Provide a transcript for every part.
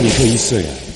시간이 더 있어야 해.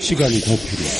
시간이 더 필요해.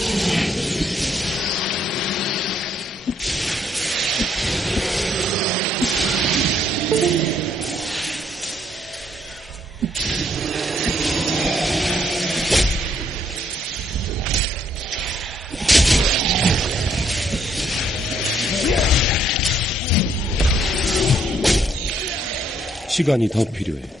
시간이 더 필요해.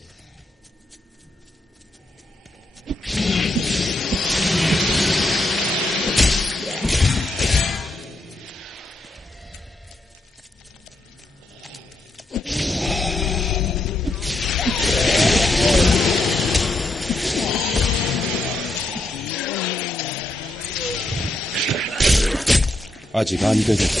아직 안 되겠어.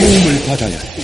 도움을 받아야 해.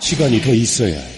시간이 더 있어야 해.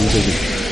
되겠다.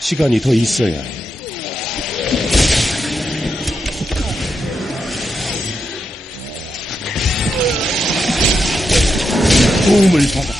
시간이 더 있어야 해. 도움을 받아.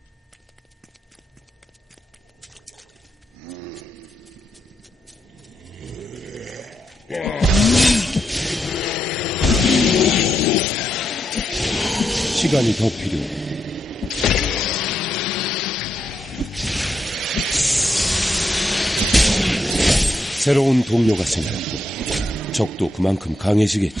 그만큼 강해지겠지.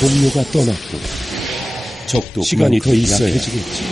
동료가 떠났고 적도 시간이 더 있어야 약해지겠지.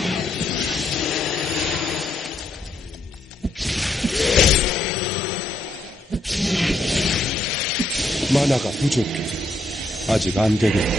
만화가 부족해. 아직 안 되겠다.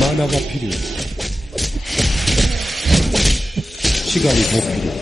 만화가 필요해. 시간이 더 필요해.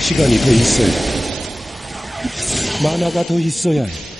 시간이 더 있어야 해. 만화가 더 있어야 해.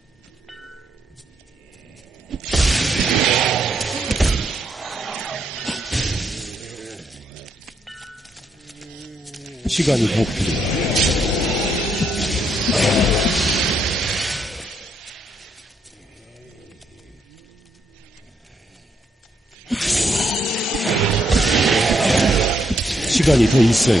있어야 해.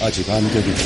아직 안 되겠다.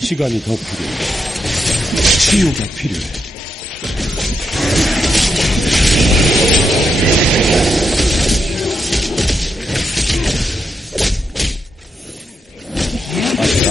시간이 더 필요해. 치유가 필요해.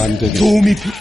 안 되겠다. 도움이 필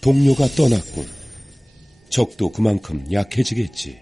동료가 떠났군. 적도 그만큼 약해지겠지.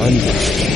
안 돼.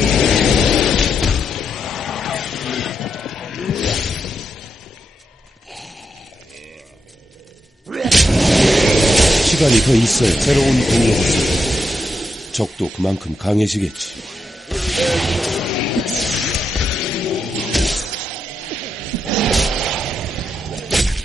시간이 더 있어야 새로운 동료가 생겨. 적도 그만큼 강해지겠지.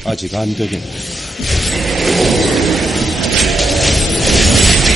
아직 안 되겠다.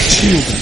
치유가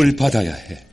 도움을 받아야 해.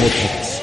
못하겠어.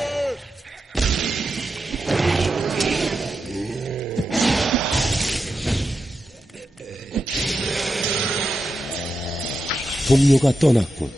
동료가 떠났군.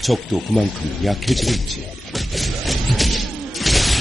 적도 그만큼 약해지겠지.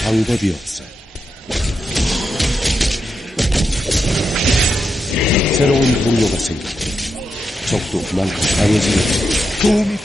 방법이 없어. 새로운 동료가 생겨. 적도 그만큼 강해지겠지. 도움이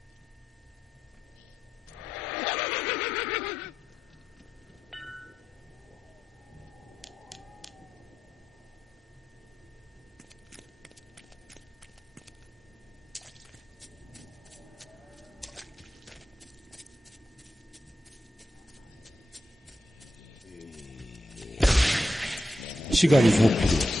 시간이 더 필요해.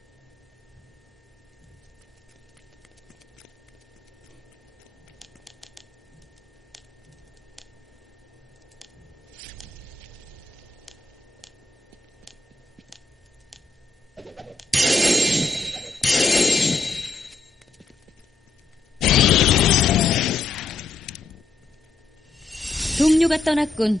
동료가 떠났군.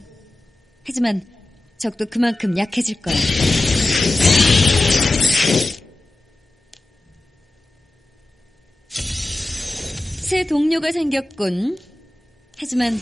하지만 적도 그만큼 약해질 거야. 새 동료가 생겼군. 하지만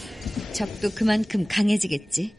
적도 그만큼 강해지겠지.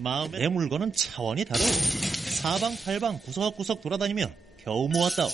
마음의 내 물건은 차원이 다르. 사방팔방 구석구석 돌아다니며 겨우 모았다오.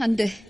안 돼.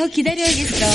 더 기다려야겠어.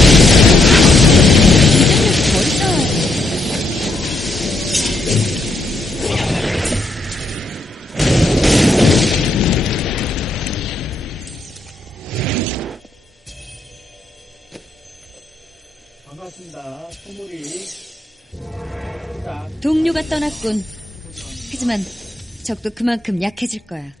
적도 그만큼 약해질 거야.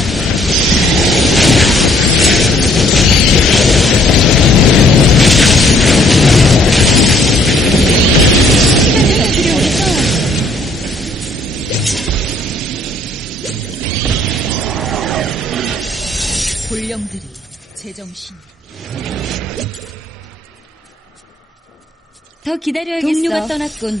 떠났군.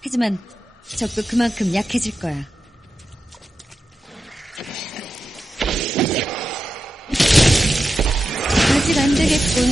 하지만 적도 그만큼 약해질 거야. 아직 안 되겠군.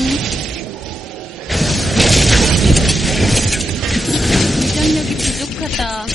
무장력이 부족하다.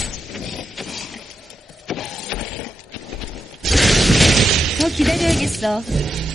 더 기다려야겠어.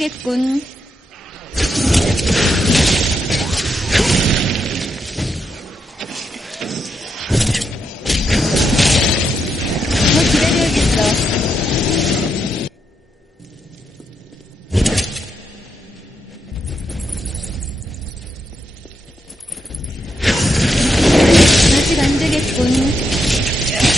되겠군.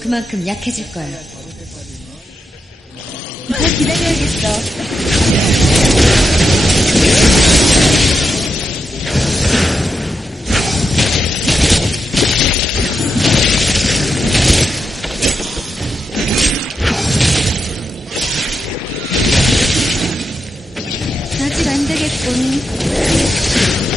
그만큼 약해질 거야.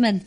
하지만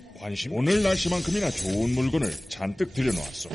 오늘 날씨만큼이나 좋은 물건을 잔뜩 들여놓았소.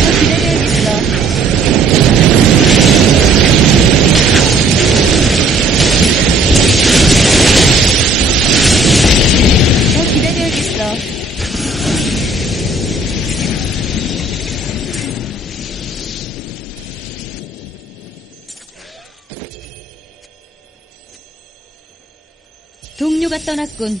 있군.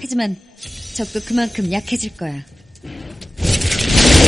하지만 적도 그만큼 약해질 거야.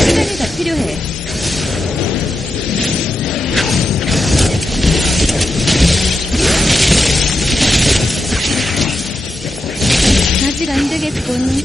시간이 더 필요해. 아직 안 되겠군.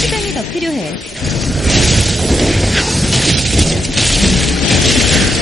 시간이 더 필요해.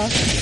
기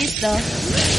기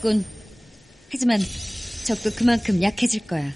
떠났군. 하지만 적도 그만큼 약해질 거야.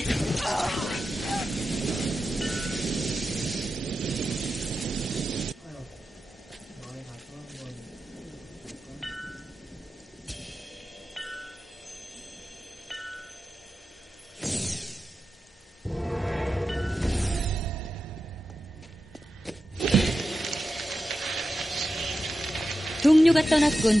떠났군.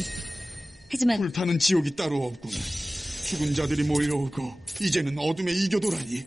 하지만 불타는 지옥이 따로 없군. 죽은 자들이 몰려오고 이제는 어둠에 이겨도라니.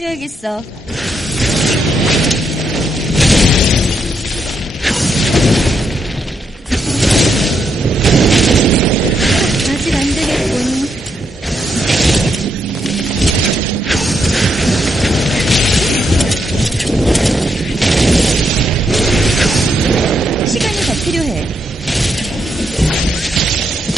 기다려야겠어.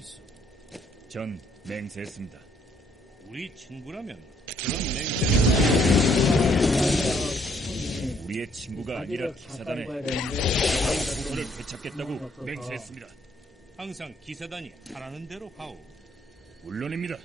있어? 전 맹세했습니다. 우리 친구라면 그런 맹세 우리의 친구가 아니라 기사단에 그를 되찾겠다고 맹세했습니다. 항상 기사단이 하라는 대로 하오. 물론입니다.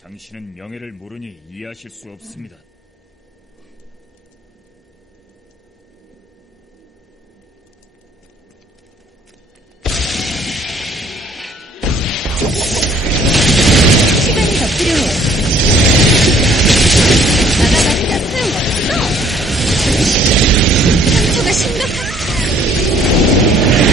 당신은 명예를 모르니 이해하실 수 없습니다.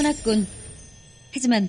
떠났군. 하지만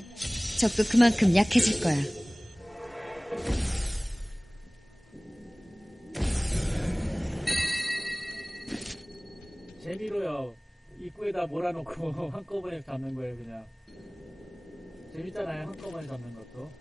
적도 그만큼 약해질 거야. 재미로요. 입구에다 몰아놓고 한꺼번에 잡는 거예요, 그냥. 재밌잖아요, 한꺼번에 잡는 것도.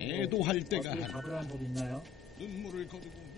애도할 때가 어떻게 잡으라는 법 있나요? 눈물을 거두고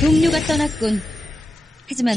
동료가 떠났군. 하지만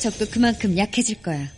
적도 그만큼 약해질 거야.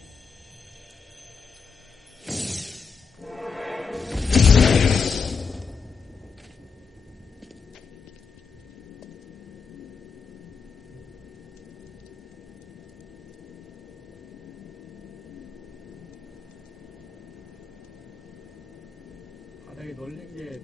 바닥에 널린 게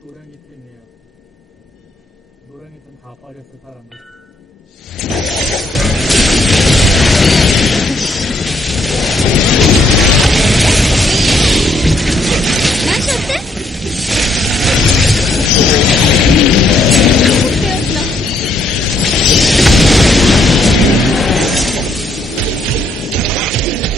노랭이 팀이에요. 노랭이 팀다 빠졌어, 사람들.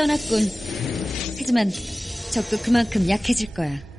떠났군. 하지만 적도 그만큼 약해질 거야.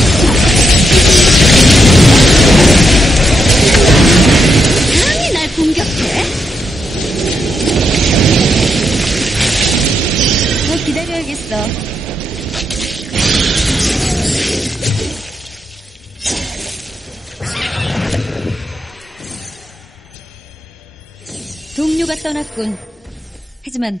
하지만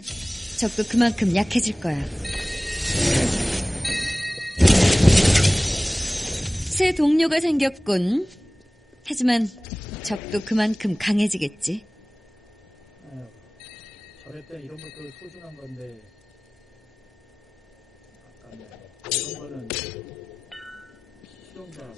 적도 그만큼 약해질 거야. 새 동료가 생겼군. 하지만 적도 그만큼 강해지겠지. 저럴 때 이런 것도 소중한 건데, 아깝네. 이런 거는 수용자.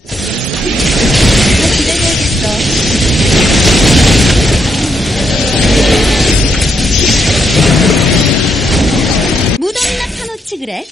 무덤이나 파놓지 그래?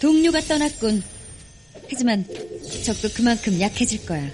동료가 떠났군. 하지만 적도 그만큼 약해질 거야.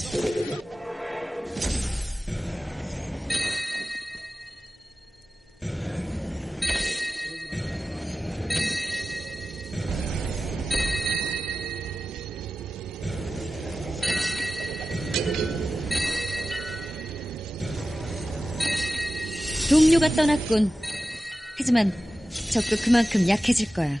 그만큼 약해질 거야.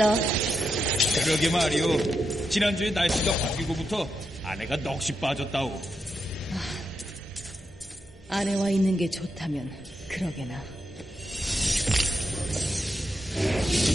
기다려야겠어. 그러게 말이오. 지난주에 날씨가 바뀌고부터 아내가 넋이 빠졌다오. 아내와 있는 게 좋다면 그러게나.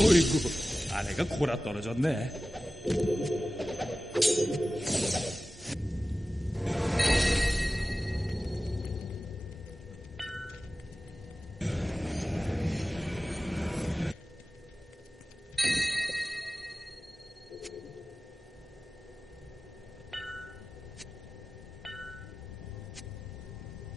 어이구, 아내가 골아 떨어졌네.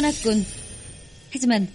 떠났군. 하지만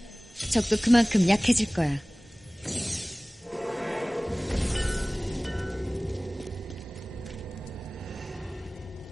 적도 그만큼 약해질 거야.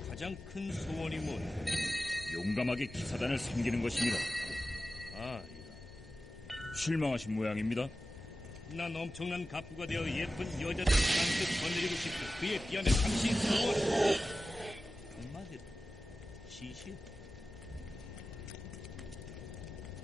가장 큰 소원이 뭐야? 용감하게 기사단을 섬기는 것입니다. 아, 실망하신 모양입니다. 난 엄청난 갑부가 되어 예쁜 여자들 잔뜩 거느리고 싶고 그에 비하면 당신 소원 한마디로 시시 난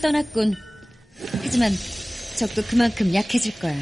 떠났군. 하지만 적도 그만큼 약해질 거야.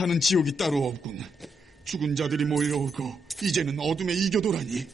불타는 지옥이 따로 없군. 죽은 자들이 몰려오고 이제는 어둠에 이겨도라니.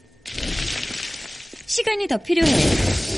시간이 더 필요해.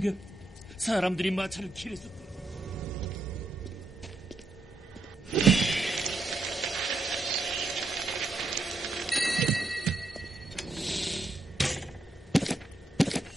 끝인가? 사람들이 마차를 길에서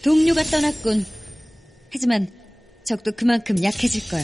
동료가 떠났군. 하지만 적도 그만큼 약해질 거야.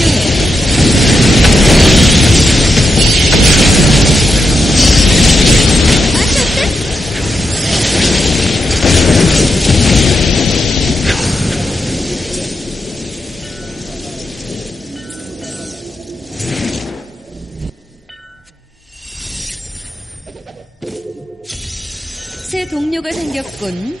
생겼군.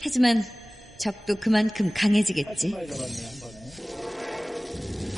하지만 적도 그만큼 강해지겠지.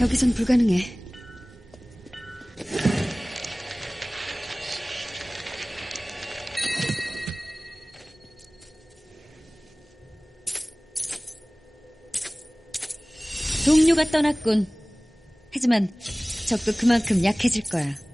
여기선 불가능해. 동료가 떠났군. 하지만 적도 그만큼 약해질 거야.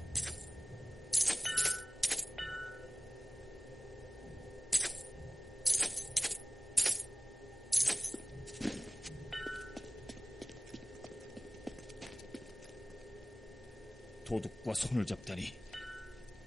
도둑과 손을 잡다니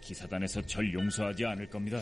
기사단에서 절 용서하지 않을 겁니다.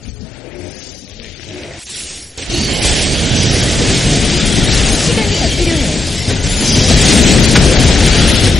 시간이 더 필요해.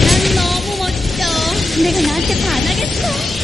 난 너무 멋져. 내가 나한테 반하겠어.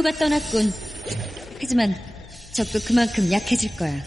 동료가 떠났군. 하지만 적도 그만큼 약해질 거야.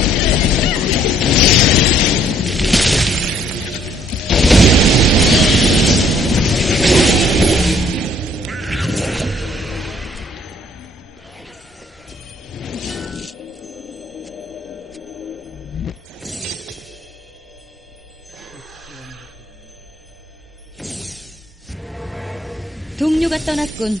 떠났군.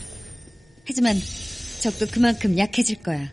하지만 적도 그만큼 약해질 거야.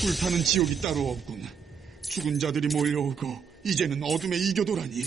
불타는 지옥이 따로 없군. 죽은 자들이 몰려오고 이제는 어둠에 이겨도라니.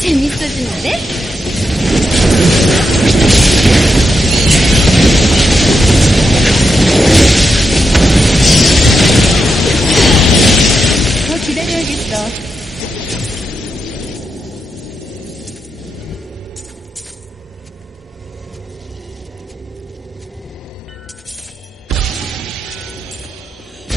재밌어지는데?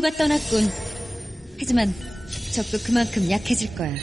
동료가 떠났군. 하지만 적도 그만큼 약해질 거야.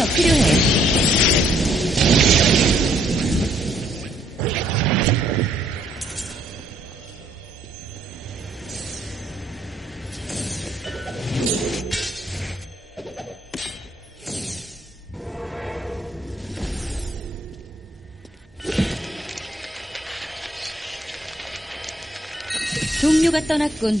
떠났군.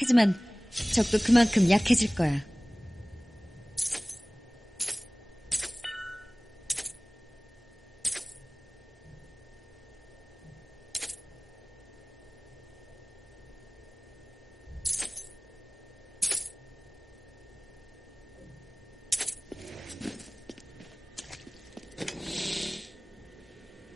하지만 적도 그만큼 약해질 거야.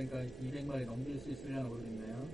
맞다니까 200마리 넘길 수 있으려나 모르겠네요.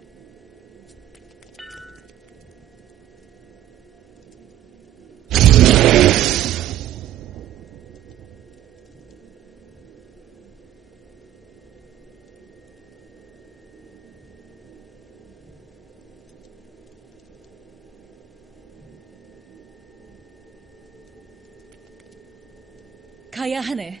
가야 하네.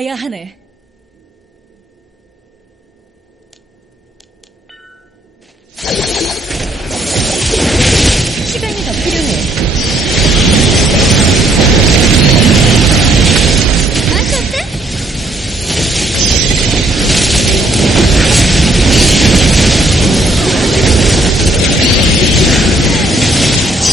가야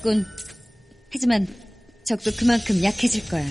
떠났군. 하지만 적도 그만큼 약해질 거야.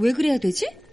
왜 그래야 되지?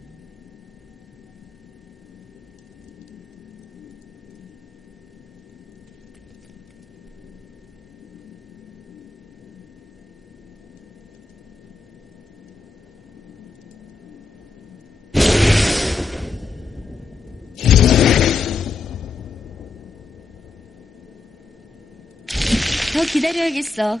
더 기다려야겠어.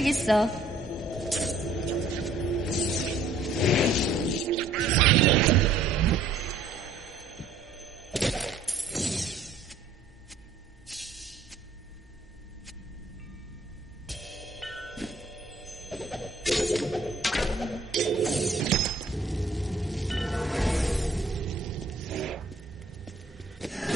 더 기다려야겠어.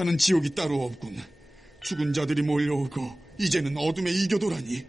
불타는 지옥이 따로 없군. 죽은 자들이 몰려오고 이제는 어둠에 이겨도라니.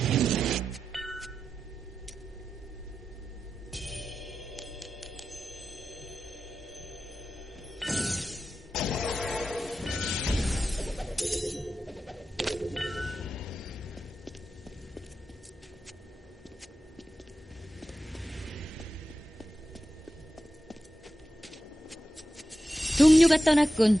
떠났군.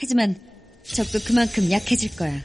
하지만 적도 그만큼 약해질 거야.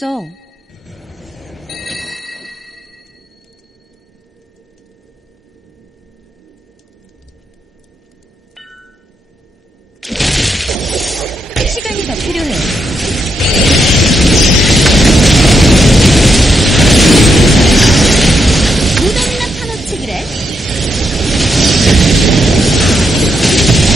사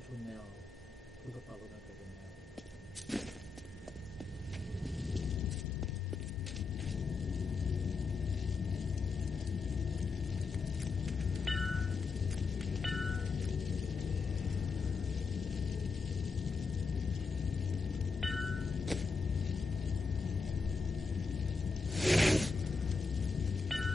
음, 이거 좋네요. 도서박으면 되겠네요.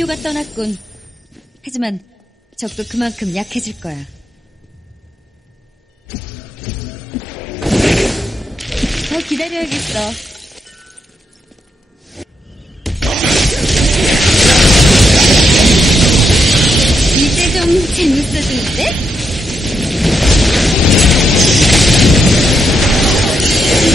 동료가 떠났군. 하지만 적도 그만큼 약해질 거야. 더 기다려야겠어.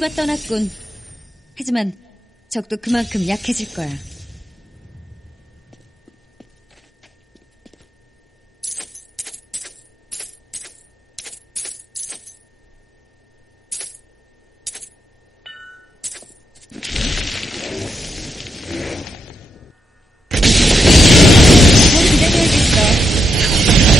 동료가 떠났군. 하지만 적도 그만큼 약해질 거야.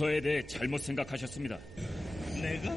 보서에 대해 잘못 생각하셨습니다. 내가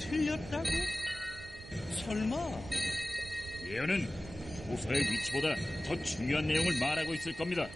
틀렸다고? 설마 예언은 보서의 위치보다 더 중요한 내용을 말하고 있을 겁니다.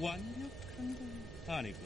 완벽한 건 아니군.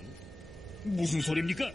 무슨 소리입니까?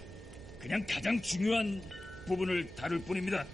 그냥 가장 중요한 부분을 다룰 뿐입니다.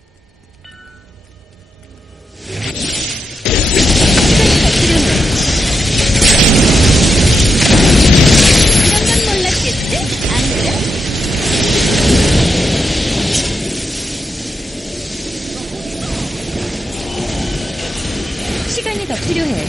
시간이 더 필요해.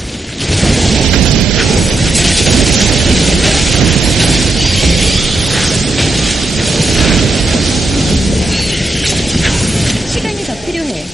시간이 더 필요해.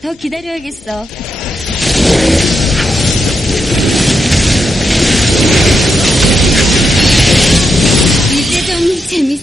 더 기다려야겠어.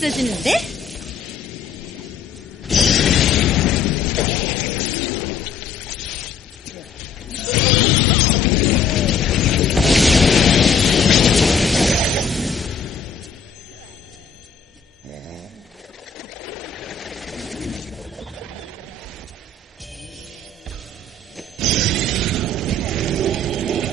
좀 재밌어지는데?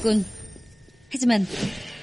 떠났군. 하지만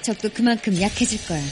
적도 그만큼 약해질 거야.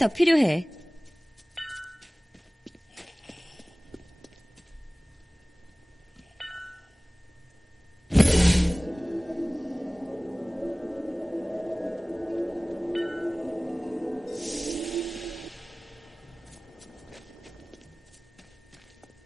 더 필요해.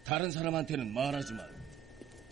다른 사람한테는 말하지 마.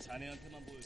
자네한테만 보여.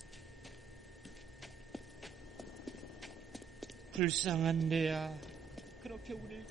불쌍한 레아.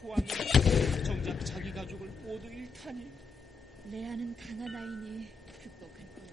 도왔는데 정작 자기 가족을 모두 잃다니. 레아는 강한 아이니 극복할 거야.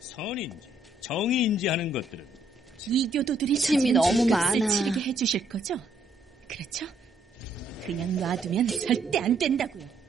선인지 정의인지 하는 것들은 이교도들이 찾은 너무 많아. 치르게 해주실 거죠? 그렇죠? 그냥 놔두면 절대 안 된다고요.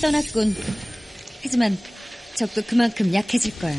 떠났군. 하지만 적도 그만큼 약해질 거야.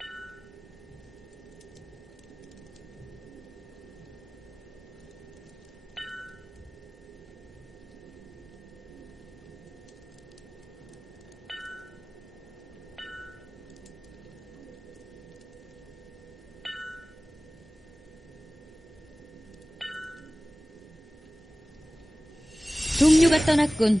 동료가 떠났군.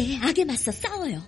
함께 악에 맞서 싸워요.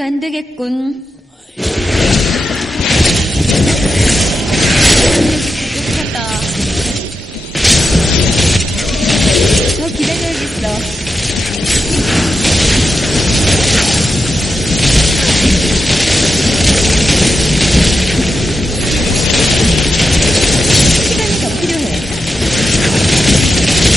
안 되겠군.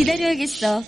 기다려야겠어.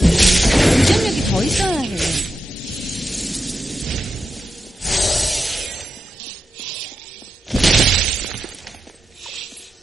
운전력이 더 있어야 해.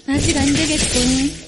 아직 안 되겠군.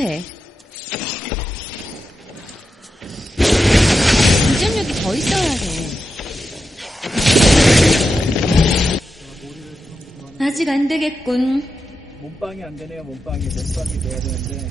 필요해. 유전력이 더 있어야 돼. 아직 안 되겠군. 몸빵이 안 되네요, 몸빵이. 몸빵이 돼야 되는데,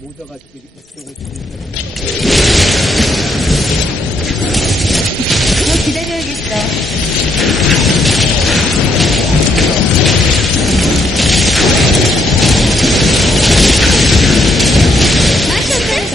모자가 이쪽으로 더 기다려야겠어.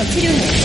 치료해.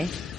Okay.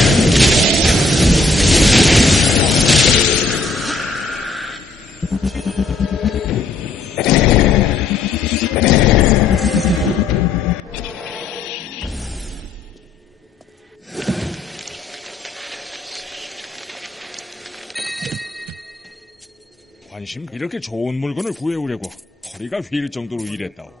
손이나 휘일 정도로 일했다오.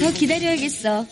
더 기다려야겠어.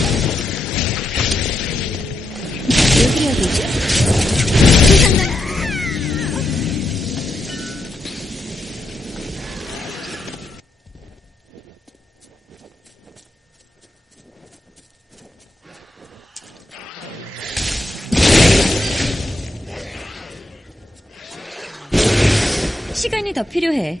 더 필요해.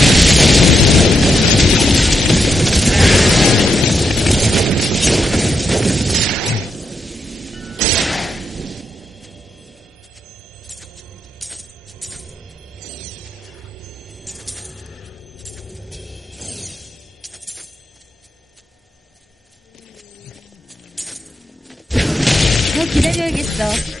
더 기다려야겠어.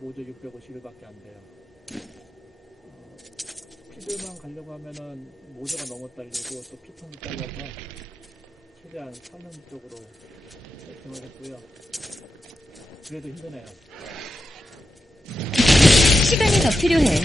5조 651밖에 안 돼요. 어, 피들만 가려고 하면은 모조가 너무 딸리고 또 피통도 딸려서 최대한 사는 쪽으로 세팅을 했고요. 그래도 힘드네요. 시간이 더 필요해.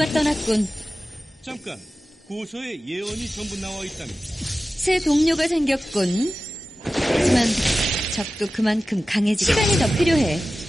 동료가 떠났군. 잠깐 고서에 예언이 전부 나와 있다면 새 동료가 생겼군. 하지만 적도 그만큼 강해지고 시간이 더 필요해.